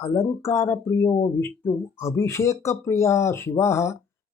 अलङ्कारप्रियो विष्णु अभिषेकप्रियः शिवः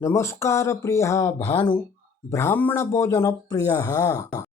ನಮಸ್ಕಾರಪ್ರಿಯ ಭಾನು ಬ್ರಾಹ್ಮಣ ಭೋಜನ ಪ್ರಿಯ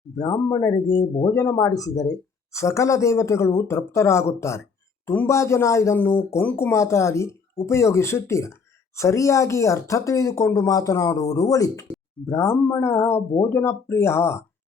ಬ್ರಾಹ್ಮಣರಿಗೆ ಭೋಜನ ಮಾಡಿಸಿದರೆ ಸಕಲ ದೇವತೆಗಳು ತೃಪ್ತರಾಗುತ್ತಾರೆ ತುಂಬ ಜನ ಇದನ್ನು ಕೊಂಕು ಮಾತಾಡಿ ಉಪಯೋಗಿಸುತ್ತೀರ ಸರಿಯಾಗಿ ಅರ್ಥ ತಿಳಿದುಕೊಂಡು ಮಾತನಾಡುವುದು ಒಳಿತು ಬ್ರಾಹ್ಮಣ ಭೋಜನ ಪ್ರಿಯ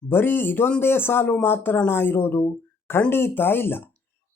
ಬರೀ ಇದೊಂದೇ ಸಾಲು ಮಾತ್ರನಾ ಇರೋದು ಖಂಡಿತ ಇಲ್ಲ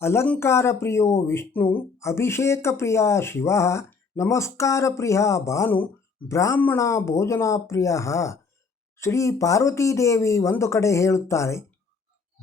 ಅಲಂಕಾರ ಪ್ರಿಯೋ ವಿಷ್ಣು ಅಭಿಷೇಕ ಪ್ರಿಯ ಶಿವ ನಮಸ್ಕಾರ ಪ್ರಿಯ ಭಾನು, ಬ್ರಾಹ್ಮಣ ಭೋಜನ ಪ್ರಿಯ ಶ್ರೀ ಪಾರ್ವತೀದೇವಿ ಒಂದು ಕಡೆ ಹೇಳುತ್ತಾರೆ,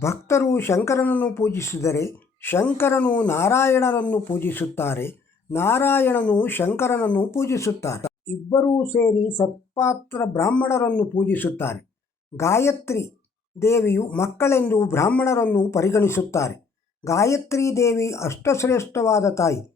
ಭಕ್ತರು ಶಂಕರನನ್ನು ಪೂಜಿಸಿದರೆ ಶಂಕರನು ನಾರಾಯಣರನ್ನು ಪೂಜಿಸುತ್ತಾರೆ, ನಾರಾಯಣನು ಶಂಕರನನ್ನು ಪೂಜಿಸುತ್ತಾರೆ. ಇಬ್ಬರೂ ಸೇರಿ ಸತ್ಪಾತ್ರ ಬ್ರಾಹ್ಮಣರನ್ನು ಪೂಜಿಸುತ್ತಾರೆ. ಗಾಯತ್ರಿ ದೇವಿಯು ಮಕ್ಕಳೆಂದು ಬ್ರಾಹ್ಮಣರನ್ನು ಪರಿಗಣಿಸುತ್ತಾರೆ. ಗಾಯತ್ರಿ ದೇವಿ ಅಷ್ಟಶ್ರೇಷ್ಠವಾದ ತಾಯಿ.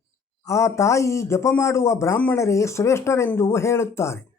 ಆ ತಾಯಿ ಜಪ ಮಾಡುವ ಬ್ರಾಹ್ಮಣರೇ ಶ್ರೇಷ್ಠರೆಂದು ಹೇಳುತ್ತಾರೆ.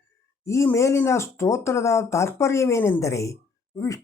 ಈ ಮೇಲಿನ ಸ್ತೋತ್ರದ ತಾತ್ಪರ್ಯವೇನೆಂದರೆ, ವಿಶ್,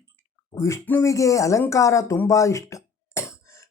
ವಿಷ್ಣುವಿಗೆ ಅಲಂಕಾರ ತುಂಬ ಇಷ್ಟ.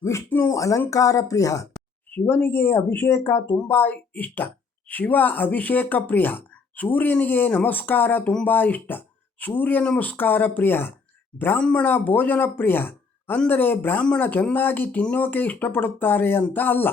ವಿಷ್ಣು ಅಲಂಕಾರ ಪ್ರಿಯ. ಶಿವನಿಗೆ ಅಭಿಷೇಕ ತುಂಬ ಇಷ್ಟ. ಶಿವ ಅಭಿಷೇಕ ಪ್ರಿಯ. ಸೂರ್ಯನಿಗೆ ನಮಸ್ಕಾರ ತುಂಬ ಇಷ್ಟ. ಸೂರ್ಯ ನಮಸ್ಕಾರ ಪ್ರಿಯ. ಬ್ರಾಹ್ಮಣ ಭೋಜನ ಪ್ರಿಯ. ಅಂದರೆ ಬ್ರಾಹ್ಮಣ ಚೆನ್ನಾಗಿ ತಿನ್ನೋಕೆ ಇಷ್ಟಪಡುತ್ತಾರೆ ಅಂತ ಅಲ್ಲ.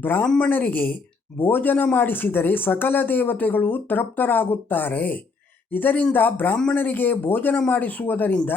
ಬ್ರಾಹ್ಮಣರಿಗೆ ಭೋಜನ ಮಾಡಿಸಿದರೆ ಸಕಲ ದೇವತೆಗಳು ತೃಪ್ತರಾಗುತ್ತಾರೆ. ಇದರಿಂದ ಬ್ರಾಹ್ಮಣರಿಗೆ ಭೋಜನ ಮಾಡಿಸುವುದರಿಂದ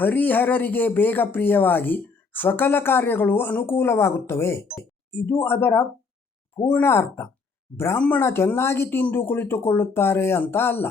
ಹರಿಹರರಿಗೆ ಬೇಗ ಪ್ರಿಯವಾಗಿ ಸಕಲ ಕಾರ್ಯಗಳು ಅನುಕೂಲವಾಗುತ್ತವೆ. ಇದು ಅದರ ಪೂರ್ಣ ಅರ್ಥ. ಬ್ರಾಹ್ಮಣ ಚೆನ್ನಾಗಿ ತಿಂದು ಕುಳಿತುಕೊಳ್ಳುತ್ತಾರೆ ಅಂತ ಅಲ್ಲ.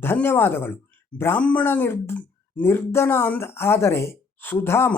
ಧನ್ಯವಾದಗಳು. ಬ್ರಾಹ್ಮಣ ನಿರ್ದ್ ನಿರ್ಧನ ಅಂದ ಆದರೆ ಸುಧಾಮ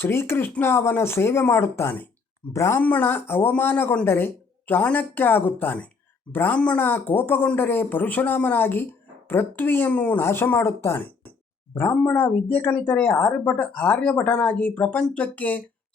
ಶ್ರೀಕೃಷ್ಣ ಅವನ ಸೇವೆ ಮಾಡುತ್ತಾನೆ. ಬ್ರಾಹ್ಮಣ ಅವಮಾನಗೊಂಡರೆ ಚಾಣಕ್ಯ ಆಗುತ್ತಾನೆ. ಬ್ರಾಹ್ಮಣ ಕೋಪಗೊಂಡರೆ ಪರಶುರಾಮನಾಗಿ ಪೃಥ್ವಿಯನ್ನು ನಾಶ ಮಾಡುತ್ತಾನೆ ಬ್ರಾಹ್ಮಣ ವಿದ್ಯೆ ಕಲಿತರೆ ಆರ್ಯಭಟ ಆರ್ಯಭಟನಾಗಿ ಪ್ರಪಂಚಕ್ಕೆ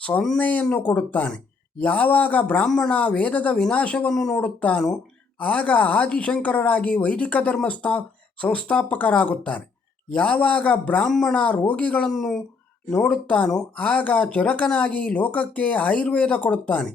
ಸೊನ್ನೆಯನ್ನು ಕೊಡುತ್ತಾನೆ. ಯಾವಾಗ ಬ್ರಾಹ್ಮಣ ವೇದದ ವಿನಾಶವನ್ನು ನೋಡುತ್ತಾನೋ, ಆಗ ಆದಿಶಂಕರರಾಗಿ ವೈದಿಕ ಧರ್ಮ ಸ್ಥಾ ಸಂಸ್ಥಾಪಕರಾಗುತ್ತಾರೆ. ಯಾವಾಗ ಬ್ರಾಹ್ಮಣ ರೋಗಿಗಳನ್ನು ನೋಡುತ್ತಾನೋ, ಆಗ ಚರಕನಾಗಿ ಲೋಕಕ್ಕೆ ಆಯುರ್ವೇದ ಕೊಡುತ್ತಾನೆ.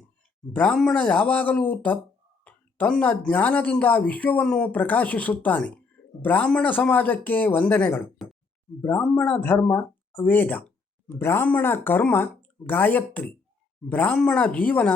ಬ್ರಾಹ್ಮಣ ಯಾವಾಗಲೂ ತತ್, ತನ್ನ ಜ್ಞಾನದಿಂದ ವಿಶ್ವವನ್ನು ಪ್ರಕಾಶಿಸುತ್ತಾನೆ. ಬ್ರಾಹ್ಮಣ ಸಮಾಜಕ್ಕೆ ವಂದನೆಗಳು. ಬ್ರಾಹ್ಮಣ ಧರ್ಮ, ವೇದ. ಬ್ರಾಹ್ಮಣ ಕರ್ಮ, ಗಾಯತ್ರಿ. ಬ್ರಾಹ್ಮಣ ಜೀವನ,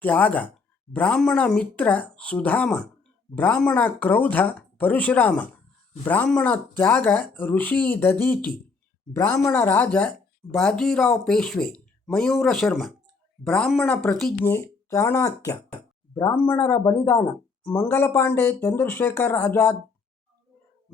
ತ್ಯಾಗ. ಬ್ರಾಹ್ಮಣ ಮಿತ್ರ, ಸುಧಾಮ. ಬ್ರಾಹ್ಮಣ ಕ್ರೌಧ, ಪರಶುರಾಮ. ಬ್ರಾಹ್ಮಣ ತ್ಯಾಗ, ಋಷಿ ದದೀತಿ ಬ್ರಾಹ್ಮಣ ರಾಜ ಬಾಜಿರಾವ್ ಪೇಶ್ವೆ, ಮಯೂರ ಶರ್ಮ, ಬ್ರಾಹ್ಮಣ ಪ್ರತಿಜ್ಞೆ, ಚಾಣಾಕ್ಯ, ಬ್ರಾಹ್ಮಣರ ಬಲಿದಾನ, ಮಂಗಲಪಾಂಡೆ, ಚಂದ್ರಶೇಖರ್ ಆಜಾದ್,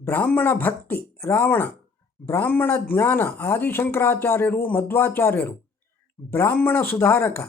ಬ್ರಾಹ್ಮಣ ಭಕ್ತಿ, ರಾವಣ, ಬ್ರಾಹ್ಮಣ ಜ್ಞಾನ, ಆದಿಶಂಕರಾಚಾರ್ಯರು, ಮಧ್ವಾಚಾರ್ಯರು, ಬ್ರಾಹ್ಮಣ ಸುಧಾರಕ,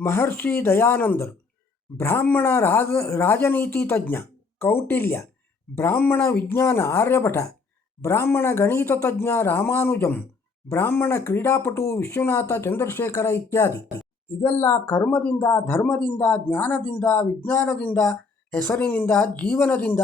ಮಹರ್ಷಿ ದಯಾನಂದರು, ಬ್ರಾಹ್ಮಣ ರಾಜ, ರಾಜನೀತಿ ತಜ್ಞ, ಕೌಟಿಲ್ಯ, ಬ್ರಾಹ್ಮಣ ವಿಜ್ಞಾನ ಆರ್ಯಭಟ, ಬ್ರಾಹ್ಮಣ ಗಣಿತ ತಜ್ಞ ರಾಮಾನುಜಂ ಬ್ರಾಹ್ಮಣ ಕ್ರೀಡಾಪಟು ವಿಶ್ವನಾಥ ಚಂದ್ರಶೇಖರ ಇತ್ಯಾದಿ. ಇದೆಲ್ಲ ಕರ್ಮದಿಂದ, ಧರ್ಮದಿಂದ, ಜ್ಞಾನದಿಂದ, ವಿಜ್ಞಾನದಿಂದ, ಹೆಸರಿನಿಂದ, ಜೀವನದಿಂದ,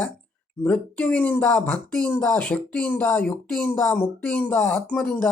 ಮೃತ್ಯುವಿನಿಂದ, ಭಕ್ತಿಯಿಂದ, ಶಕ್ತಿಯಿಂದ, ಯುಕ್ತಿಯಿಂದ, ಮುಕ್ತಿಯಿಂದ, ಆತ್ಮದಿಂದ,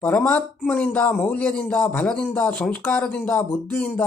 ಪರಮಾತ್ಮನಿಂದ, ಮೌಲ್ಯದಿಂದ, ಬಲದಿಂದ, ಸಂಸ್ಕಾರದಿಂದ, ಬುದ್ಧಿಯಿಂದ,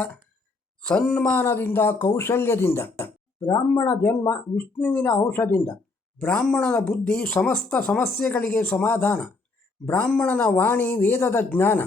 ಸನ್ಮಾನದಿಂದ, ಕೌಶಲ್ಯದಿಂದ. ಬ್ರಾಹ್ಮಣ ಜನ್ಮ ವಿಷ್ಣುವಿನ ಅಂಶದಿಂದ ಬ್ರಾಹ್ಮಣನ ಬುದ್ಧಿ ಸಮಸ್ತ ಸಮಸ್ಯೆಗಳಿಗೆ ಸಮಾಧಾನ. ಬ್ರಾಹ್ಮಣನ ವಾಣಿ ವೇದದ ಜ್ಞಾನ,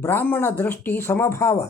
ಬ್ರಾಹ್ಮಣ ದೃಷ್ಟಿ ಸಮಭಾವ,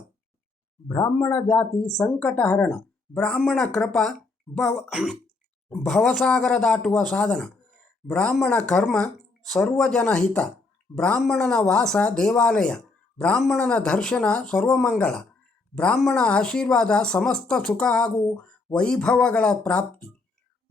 ಬ್ರಾಹ್ಮಣ ಜಾತಿ ಸಂಕಟಹರಣ ಬ್ರಾಹ್ಮಣ ಕೃಪ ಭವ, ಭವಸಾಗರ ದಾಟುವ ಸಾಧನ, ಬ್ರಾಹ್ಮಣ ಕರ್ಮ ಸರ್ವಜನ ಹಿತ, ಬ್ರಾಹ್ಮಣನ ವಾಸ ದೇವಾಲಯ, ಬ್ರಾಹ್ಮಣನ ದರ್ಶನ ಸರ್ವಮಂಗಳ, ಬ್ರಾಹ್ಮಣ ಆಶೀರ್ವಾದ ಸಮಸ್ತ ಸುಖ ಹಾಗೂ ವೈಭವಗಳ ಪ್ರಾಪ್ತಿ,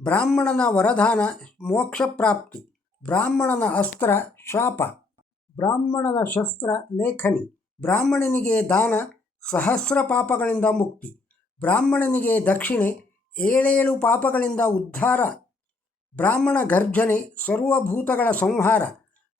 ಬ್ರಾಹ್ಮಣನ ವರದಾನ ಮೋಕ್ಷ ಪ್ರಾಪ್ತಿ. ಬ್ರಾಹ್ಮಣನ ಅಸ್ತ್ರ ಶಾಪ, ಬ್ರಾಹ್ಮಣನ ಶಸ್ತ್ರ ಲೇಖನಿ, ಬ್ರಾಹ್ಮಣನಿಗೆ ದಾನ, ಸಹಸ್ರ ಪಾಪಗಳಿಂದ ಮುಕ್ತಿ, ಬ್ರಾಹ್ಮಣನಿಗೆ ದಕ್ಷಿಣೆ, ಏಳೇಳು ಪಾಪಗಳಿಂದ ಉದ್ಧಾರ, ಬ್ರಾಹ್ಮಣ ಗರ್ಜನೆ, ಸರ್ವಭೂತಗಳ ಸಂಹಾರ,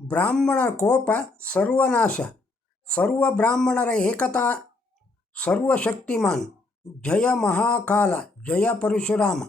ಬ್ರಾಹ್ಮಣ ಕೋಪ, ಸರ್ವನಾಶ ಸರ್ವ ಬ್ರಾಹ್ಮಣರ ಏಕತಾ, ಸರ್ವಶಕ್ತಿಮಾನ್, ಜಯ ಮಹಾಕಾಲ, ಜಯ ಪರಶುರಾಮ.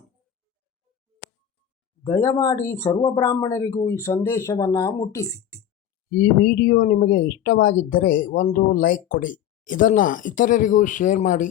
ದಯಮಾಡಿ ಸರ್ವ ಬ್ರಾಹ್ಮಣರಿಗೂ ಈ ಸಂದೇಶವನ್ನು ಮುಟ್ಟಿಸಿ ಈ ವಿಡಿಯೋ ನಿಮಗೆ ಇಷ್ಟವಾಗಿದ್ದರೆ ಒಂದು ಲೈಕ್ ಕೊಡಿ. ಇದನ್ನು ಇತರರಿಗೂ ಶೇರ್ ಮಾಡಿ.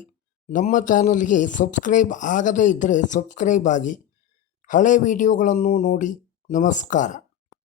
ನಮ್ಮ ಚಾನಲ್ಗೆ ಸಬ್ಸ್ಕ್ರೈಬ್ ಆಗದೇ ಇದ್ದರೆ ಸಬ್ಸ್ಕ್ರೈಬ್ ಆಗಿ. ಹಳೆ ವಿಡಿಯೋಗಳನ್ನು ನೋಡಿ. ನಮಸ್ಕಾರ.